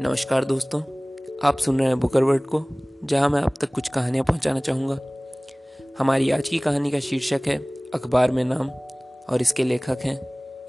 नमस्कार दोस्तों, आप सुन रहे हैं बुकरवर्ड को, जहाँ मैं आप तक कुछ कहानियाँ पहुंचाना चाहूँगा। हमारी आज की कहानी का शीर्षक है अखबार में नाम, और इसके लेखक हैं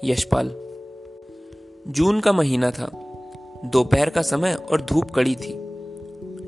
यशपाल। जून का महीना था। दोपहर का समय और धूप कड़ी थी।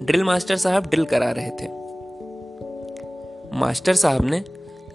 ड्रिल मास्टर साहब ड्रिल करा रहे थे। मास्टर साहब ने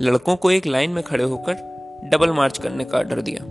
लड़कों को एक लाइन में खड़े होकर डबल मार्च करने का ऑर्डर दिया।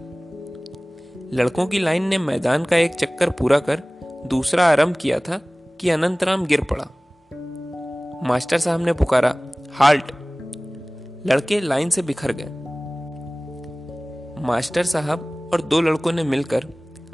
लड़कों की लाइन ने मैदान का एक चक्कर पूरा कर दूसरा आरंभ किया था कि अनंतराम गिर पड़ा। मास्टर साहब ने पुकारा, हाल्ट! लड़के लाइन से बिखर गए। मास्टर साहब और दो लड़कों ने मिलकर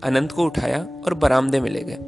अनंत को उठाया और बरामदे में ले गए।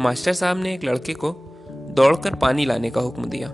मास्टर साहब ने एक लड़के को दौड़कर पानी लाने का हुक्म दिया।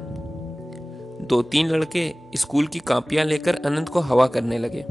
दो तीन लड़के स्कूल की कापियाँ लेकर अनंत को हवा करने लगे।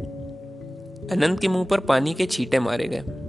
अनंत के मुँह पर पानी के छींटे मारे गए।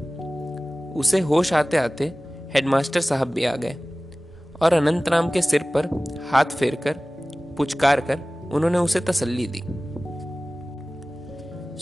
उसे होश आते आते हेडमास्टर साहब भी आ गए और अनंत राम के सिर पर हाथ फेर कर पुचकार कर उन्होंने उसे तसल्ली दी।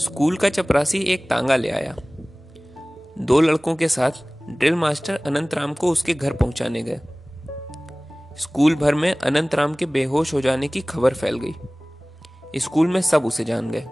स्कूल का चपरासी एक तांगा ले आया। दो लड़कों के साथ ड्रिल मास्टर अनंत राम को उसके घर पहुँचाने गए। स्कूल भर में अनंत राम के बेहोश हो जाने की खबर फैल गई। स्कूल में सब उसे जान गए।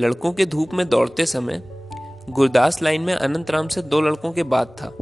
लड़कों के धूप में दौड़ते समय गुरदास लाइन में अनंत राम से दो लड़कों के बाद था।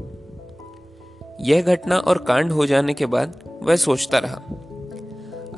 यह घटना और कांड हो जाने के बाद वह सोचता रहा,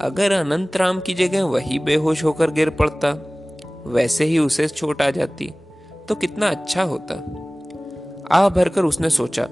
अगर अनंत राम की जगह वही बेहोश होकर गिर पड़ता, वैसे ही उसे चोट आ जाती तो कितना अच्छा होता। आ भरकर उसने सोचा,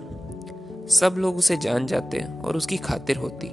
सब लोग उसे जान जाते और उसकी खातिर होती।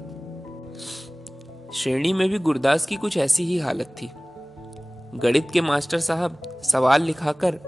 श्रेणी में भी गुरदास की कुछ ऐसी ही हालत थी। गणित के मास्टर साहब सवाल लिखाकर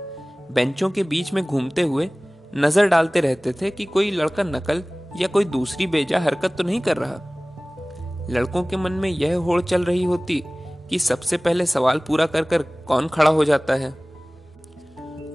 बेंचों के बीच में घूमते हुए नज़र डालते रहते थे कि कोई लड़का नकल या कोई दूसरी बेजा हरकत तो नहीं कर रहा। लड़कों के मन में यह होड़ चल रही होती कि सबसे पहले सवाल पूरा कर कर कौन खड़ा हो जाता है।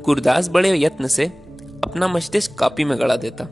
गुरदास बड़े यत्न से अपना मस्तिष्क कॉपी में गड़ा देता।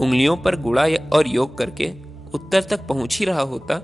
उंगलियों पर गुड़ा और योग करके उत्तर तक पहुँच ही रहा होता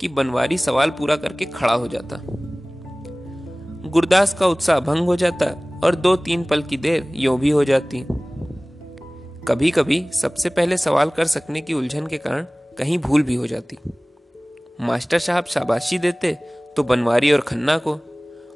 कि बनवारी सवाल पूरा करके खड़ा हो जाता। गुरदास का उत्साह भंग हो जाता और दो तीन पल की देर यो भी हो जाती। कभी कभी सबसे पहले सवाल कर सकने की उलझन के कारण कहीं भूल भी हो जाती। मास्टर साहब शाबाशी देते तो बनवारी और खन्ना को,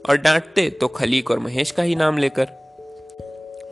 और डांटते तो खलीक और महेश का ही नाम लेकर।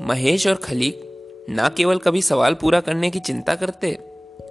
महेश और खलीक ना केवल कभी सवाल पूरा करने की चिंता करते,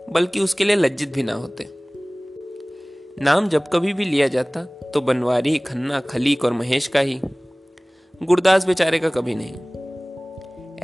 बल्कि उसके लिए लज्जित भी ना होते। नाम जब कभी भी लिया जाता तो बनवारी, खन्ना, खलीक और महेश का ही। गुरदास बेचारे का कभी नहीं।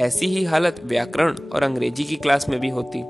ऐसी ही हालत व्याकरण और अंग्रेज़ी की क्लास में भी होती।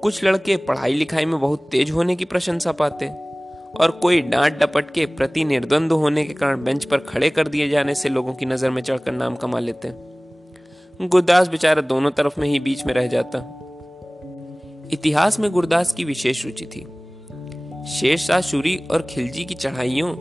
कुछ लड़के पढ़ाई लिखाई में बहुत तेज होने की प्रशंसा पाते और कोई डांट डपट के प्रति निर्द्वंद होने के कारण बेंच पर खड़े कर दिए जाने से लोगों की नज़र में चढ़कर नाम कमा लेते। गुरदास बेचारा दोनों तरफ़ में ही बीच में रह जाता। इतिहास में गुरदास की विशेष रुचि थी। शेरशाह सूरी और खिलजी की चढ़ाइयों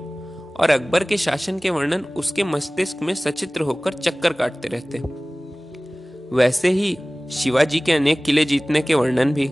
और अकबर के शासन के वर्णन उसके मस्तिष्क में सचित्र होकर चक्कर काटते रहते वैसे ही शिवाजी के अनेक किले जीतने के वर्णन भी।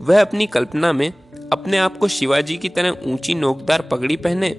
वह अपनी कल्पना में अपने आप को शिवाजी की तरह ऊँची नोकदार पगड़ी पहने,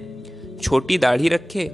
छोटी दाढ़ी रखे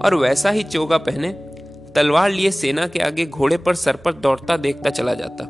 और वैसा ही चोगा पहने, तलवार लिए सेना के आगे घोड़े पर सर पर दौड़ता देखता चला जाता।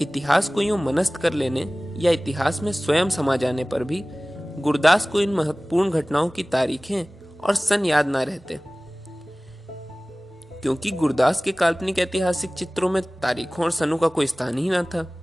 इतिहास को यूँ मनस्त कर लेने या इतिहास में स्वयं समा जाने पर भी गुरदास को इन महत्वपूर्ण घटनाओं की तारीखें और सन याद ना रहते। क्योंकि गुरदास के काल्पनिक ऐतिहासिक चित्रों में तारीखों और सनों का कोई स्थान ही ना था।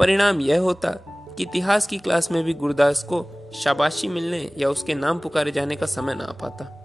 परिणाम यह होता कि इतिहास की क्लास में भी गुरदास को शाबाशी मिलने या उसके नाम पुकारे जाने का समय ना आ पाता।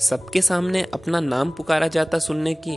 सबके सामने अपना नाम पुकारा जाता सुनने की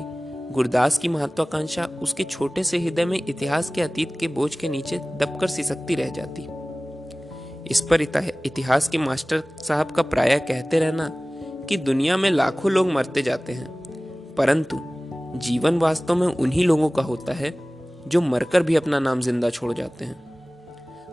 गुरदास की महत्वाकांक्षा उसके छोटे से हृदय में इतिहास के अतीत के बोझ के नीचे दबकर सिसकती रह जाती। इस पर इतिहास के मास्टर साहब का प्राय कहते रहना कि दुनिया में लाखों लोग मरते जाते हैं, परंतु जीवन वास्तव में उन्हीं लोगों का होता है जो मरकर भी अपना नाम ज़िंदा छोड़ जाते हैं।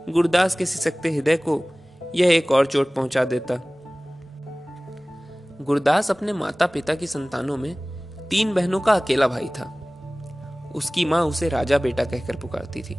गुरदास के सिसकते हृदय को यह एक और चोट पहुँचा देता। गुरदास अपने माता पिता की संतानों में तीन बहनों का अकेला भाई था। उसकी माँ उसे राजा बेटा कहकर पुकारती थी।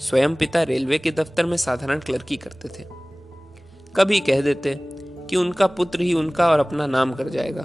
स्वयं पिता रेलवे के दफ्तर में साधारण क्लर्की करते थे। कभी कह देते कि उनका पुत्र ही उनका और अपना नाम कर जाएगा।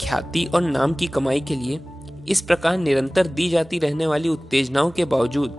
ख्याति और नाम की कमाई के लिए इस प्रकार निरंतर दी जाती रहने वाली उत्तेजनाओं के बावजूद,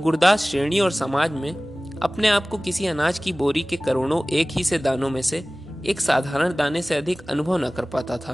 गुरदास श्रेणी और समाज में अपने आप को किसी अनाज की बोरी के करोड़ों एक ही से दानों में से एक साधारण दाने से अधिक अनुभव न कर पाता था।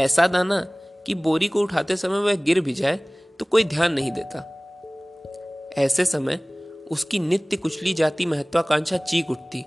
ऐसा दाना कि बोरी को उठाते समय वह गिर भी जाए तो कोई ध्यान नहीं देता। ऐसे समय उसकी नित्य कुचली जाती महत्वाकांक्षा चीख उठती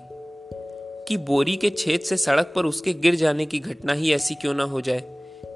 कि बोरी के छेद से सड़क पर उसके गिर जाने की घटना ही ऐसी क्यों ना हो जाए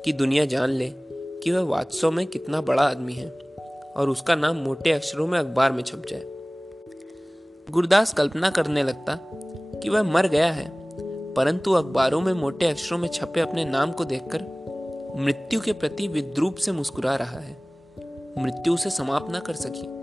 कि दुनिया जान ले कि वह वास्तव में कितना बड़ा आदमी है और उसका नाम मोटे अक्षरों में अखबार में छप जाए। गुरदास कल्पना करने लगता कि वह मर गया है, परंतु अखबारों में मोटे अक्षरों में छपे अपने नाम को देखकर मृत्यु के प्रति विद्रूप से मुस्कुरा रहा है। मृत्यु उसे समाप्त न कर सकी।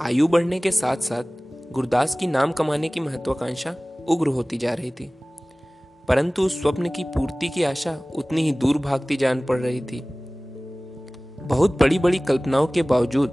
आयु बढ़ने के साथ साथ गुरदास की नाम कमाने की महत्वाकांक्षा उग्र होती जा रही थी। परंतु उस स्वप्न की पूर्ति की आशा उतनी ही दूर भागती जान पड़ रही थी। बहुत बड़ी बड़ी कल्पनाओं के बावजूद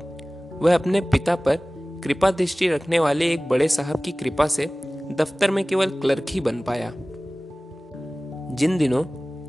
वह अपने पिता पर कृपा दृष्टि रखने वाले एक बड़े साहब की कृपा से दफ्तर में केवल क्लर्क ही बन पाया। जिन दिनों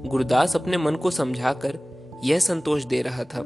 गुरदास अपने मन को समझाकर यह संतोष दे रहा था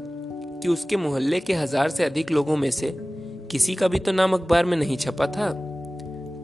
कि उसके मोहल्ले के हज़ार से अधिक लोगों में से किसी का भी तो नाम अखबार में नहीं छपा था।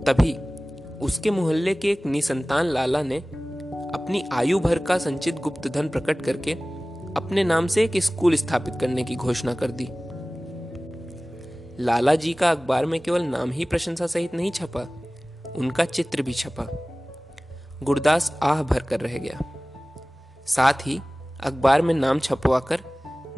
तभी उसके मोहल्ले के एक निसंतान लाला ने अपनी आयु भर का संचित गुप्त धन प्रकट करके अपने नाम से एक स्कूल स्थापित करने की घोषणा कर दी। लाला जी का अखबार में केवल नाम ही प्रशंसा सहित नहीं छपा, उनका चित्र भी छपा। गुरदास आह भर कर रह गया। साथ ही अखबार में नाम छपवाकर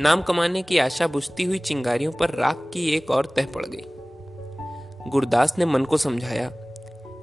नाम कमाने की आशा बुझती हुई चिंगारियों पर राख की एक और तह पड़ गई। गुरदास ने मन को समझाया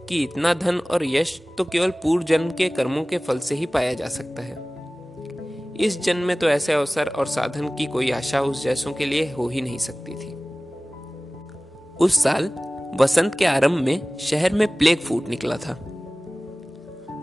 कि इतना धन और यश तो केवल पूर्व जन्म के कर्मों के फल से ही पाया जा सकता है। इस जन्म में तो ऐसे अवसर और साधन की कोई आशा उस जैसों के लिए हो ही नहीं सकती थी। उस साल वसंत के आरंभ में शहर में प्लेग फूट निकला था।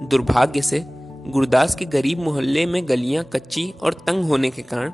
दुर्भाग्य से गुरदास के गरीब मोहल्ले में गलियाँ कच्ची और तंग होने के कारण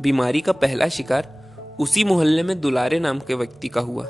बीमारी का पहला शिकार उसी मोहल्ले में दुलारे नाम के व्यक्ति का हुआ।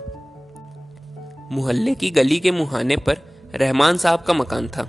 मोहल्ले की गली के मुहाने पर रहमान साहब का मकान था।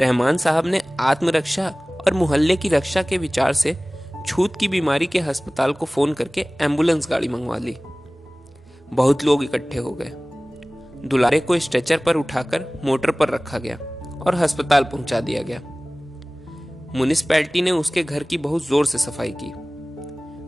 रहमान साहब ने आत्मरक्षा और मोहल्ले की रक्षा के विचार से छूत की बीमारी के अस्पताल को फ़ोन करके एंबुलेंस गाड़ी मंगवा ली। बहुत लोग इकट्ठे हो गए। दुलारे को स्ट्रेचर पर उठाकर मोटर पर रखा गया और अस्पताल पहुँचा दिया गया। म्यूनिसपैलिटी ने उसके घर की बहुत ज़ोर से सफ़ाई की।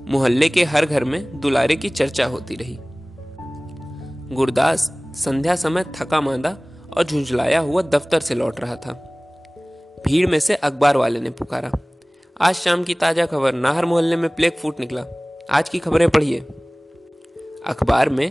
मोहल्ले के हर घर में दुलारे की चर्चा होती रही। गुरदास संध्या समय थका मांदा और झुंझलाया हुआ दफ्तर से लौट रहा था। भीड़ में से अखबार वाले ने पुकारा, आज शाम की ताज़ा खबर, नाहर मोहल्ले में प्लेग फूट निकला, आज की खबरें पढ़िए। अखबार में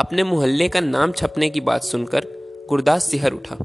अपने मोहल्ले का नाम छपने की बात सुनकर गुरदास सिहर उठा।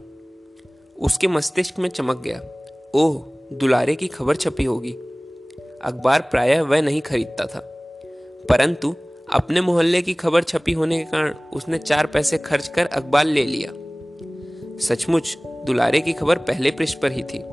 उसके मस्तिष्क में चमक गया, ओह, दुलारे की खबर छपी होगी। अखबार प्रायः वह नहीं खरीदता था। परंतु अपने मोहल्ले की खबर छपी होने के कारण उसने चार पैसे खर्च कर अखबार ले लिया। सचमुच दुलारे की खबर पहले पृष्ठ पर ही थी।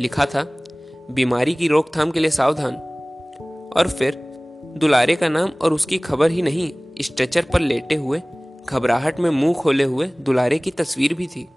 लिखा था, बीमारी की रोकथाम के लिए सावधान। और फिर दुलारे का नाम और उसकी खबर ही नहीं, स्ट्रेचर पर लेटे हुए, घबराहट में मुँह खोले हुए दुलारे की तस्वीर भी थी।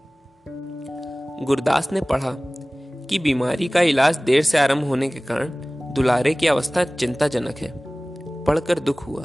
गुरदास ने पढ़ा कि बीमारी का इलाज देर से आरंभ होने के कारण दुलारे की अवस्था चिंताजनक है। पढ़कर दुख हुआ।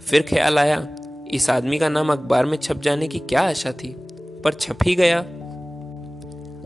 फिर ख्याल आया, इस आदमी का नाम अखबार में छप जाने की क्या आशा थी? पर छप ही गया।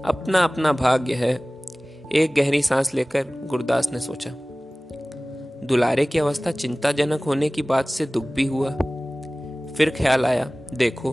अपना अपना भाग्य है, एक गहरी सांस लेकर गुरदास ने सोचा। दुलारे की अवस्था चिंताजनक होने की बात से दुख भी हुआ। फिर ख्याल आया, देखो,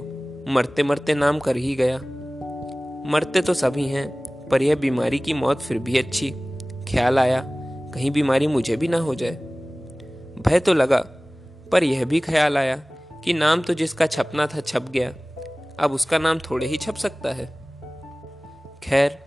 मरते मरते नाम कर ही गया। मरते तो सभी हैं, पर यह बीमारी की मौत फिर भी अच्छी। ख्याल आया कहीं बीमारी मुझे भी ना हो जाए। भय तो लगा, पर यह भी ख्याल आया कि नाम तो जिसका छपना था छप गया, अब उसका नाम थोड़े ही छप सकता है। खैर,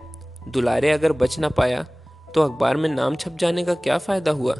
दुलारे अगर बच ना पाया तो अखबार में नाम छप जाने का क्या फ़ायदा हुआ?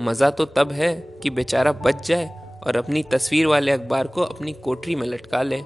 मज़ा तो तब है कि बेचारा बच जाए और अपनी तस्वीर वाले अखबार को अपनी कोठरी में लटका ले।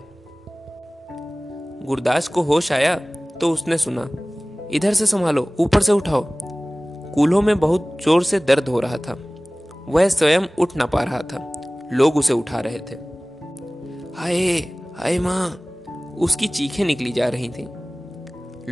गुरदास को होश आया तो उसने सुना, इधर से संभालो, ऊपर से उठाओ। कूल्हों में बहुत ज़ोर से दर्द हो रहा था। वह स्वयं उठ ना पा रहा था। लोग उसे उठा रहे थे। हाय हाय माँ, उसकी चीखें निकली जा रही थी।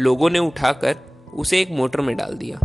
लोगों ने उठाकर उसे एक मोटर में डाल दिया।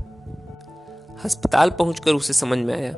अस्पताल पहुंचकर उसे समझ में आया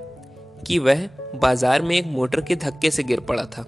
कि वह बाज़ार में एक मोटर के धक्के से गिर पड़ा था।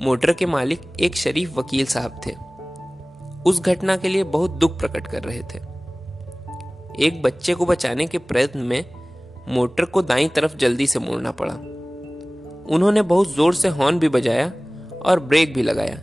मोटर के मालिक एक शरीफ वकील साहब थे। उस घटना के लिए बहुत दुख प्रकट कर रहे थे। एक बच्चे को बचाने के प्रयत्न में मोटर को दाई तरफ़ जल्दी से मोड़ना पड़ा। उन्होंने बहुत ज़ोर से हॉर्न भी बजाया और ब्रेक भी लगाया।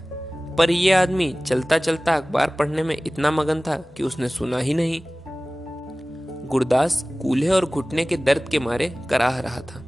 पर यह आदमी चलता चलता अखबार पढ़ने में इतना मगन था कि उसने सुना ही नहीं। गुरदास कूल्हे और घुटने के दर्द के मारे कराह रहा था।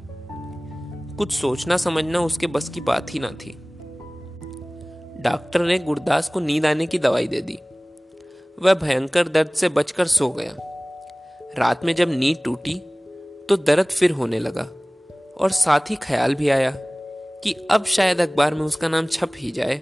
कुछ सोचना समझना उसके बस की बात ही ना थी। डॉक्टर ने गुरदास को नींद आने की दवाई दे दी। वह भयंकर दर्द से बचकर सो गया। रात में जब नींद टूटी तो दर्द फिर होने लगा और साथ ही ख्याल भी आया कि अब शायद अखबार में उसका नाम छप ही जाए।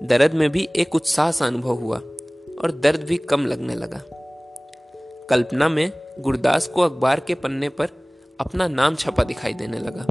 दर्द में भी एक उत्साह अनुभव हुआ और दर्द भी कम लगने लगा। कल्पना में गुरदास को अखबार के पन्ने पर अपना नाम छपा दिखाई देने लगा।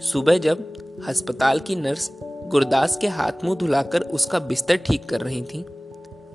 सुबह जब अस्पताल की नर्स गुरदास के हाथ मुँह धुलाकर उसका बिस्तर ठीक कर रही थी,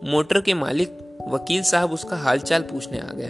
मोटर के मालिक वकील साहब उसका हालचाल पूछने आ गए।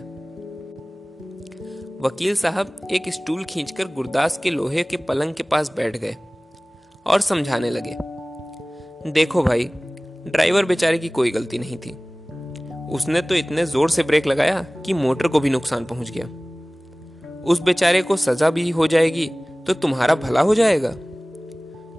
वकील साहब एक स्टूल खींचकर गुरदास के लोहे के पलंग के पास बैठ गए और समझाने लगे, देखो भाई, ड्राइवर बेचारे की कोई गलती नहीं थी। उसने तो इतने ज़ोर से ब्रेक लगाया कि मोटर को भी नुकसान पहुँच गया। उस बेचारे को सजा भी हो जाएगी तो तुम्हारा भला हो जाएगा।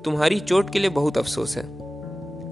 तुम्हारी चोट के लिए बहुत अफसोस है।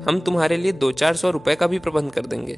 हम तुम्हारे लिए दो चार सौ रुपए का भी प्रबंध कर देंगे।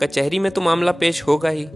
कचहरी में तो मामला पेश होगा ही।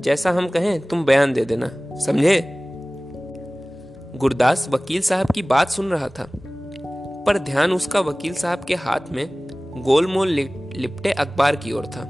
जैसा हम कहें, तुम बयान दे देना। समझे? गुरदास वकील साहब की बात सुन रहा था, पर ध्यान उसका वकील साहब के हाथ में गोलमोल लिपटे अखबार की ओर था।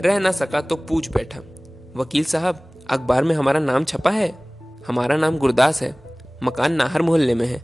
रह ना सका तो पूछ बैठा, वकील साहब, अखबार में हमारा नाम छपा है? हमारा नाम गुरदास है, मकान नाहर मोहल्ले में है।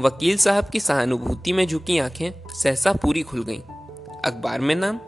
वकील साहब की सहानुभूति में झुकी आँखें सहसा पूरी खुल गईं। अखबार में नाम?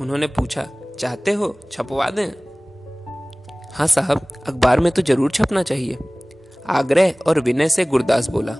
उन्होंने पूछा, चाहते हो छपवा दें? हाँ साहब, अखबार में तो ज़रूर छपना चाहिए। आग्रह और विनय से गुरदास बोला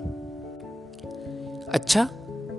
अच्छा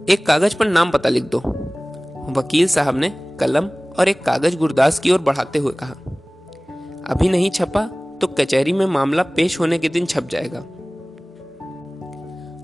एक कागज़ पर नाम पता लिख दो। वकील साहब ने कलम और एक कागज़ गुरदास की ओर बढ़ाते हुए कहा, अभी नहीं छपा तो कचहरी में मामला पेश होने के दिन छप जाएगा।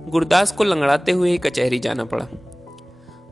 गुरदास को लंगड़ाते हुए कचहरी जाना पड़ा।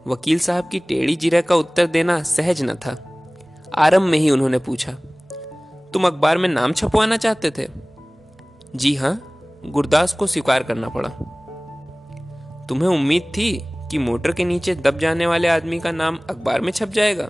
वकील साहब की टेढ़ी जीरा का उत्तर देना सहज न था। आरंभ में ही उन्होंने पूछा, तुम अखबार में नाम छपवाना चाहते थे? जी हाँ गुरदास को स्वीकार करना पड़ा। तुम्हें उम्मीद थी कि मोटर के नीचे दब जाने वाले आदमी का नाम अखबार में छप जाएगा?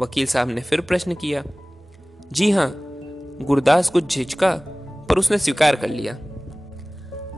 वकील साहब ने फिर प्रश्न किया, जी हाँ, गुरदास कुछ झिझका पर उसने स्वीकार कर लिया।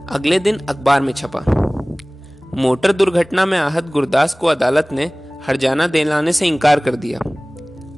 अगले दिन अखबार में छपा। मोटर दुर्घटना में आहत गुरदास को अदालत ने हरजाना दिलाने से इनकार कर दिया।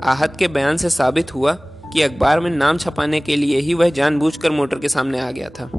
आहत के बयान से साबित हुआ कि अखबार में नाम छपाने के लिए ही वह जानबूझकर मोटर के सामने आ गया था।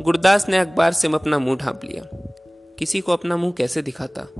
गुरदास ने अखबार से अपना मुँह ढांप लिया। किसी को अपना मुँह कैसे दिखाता?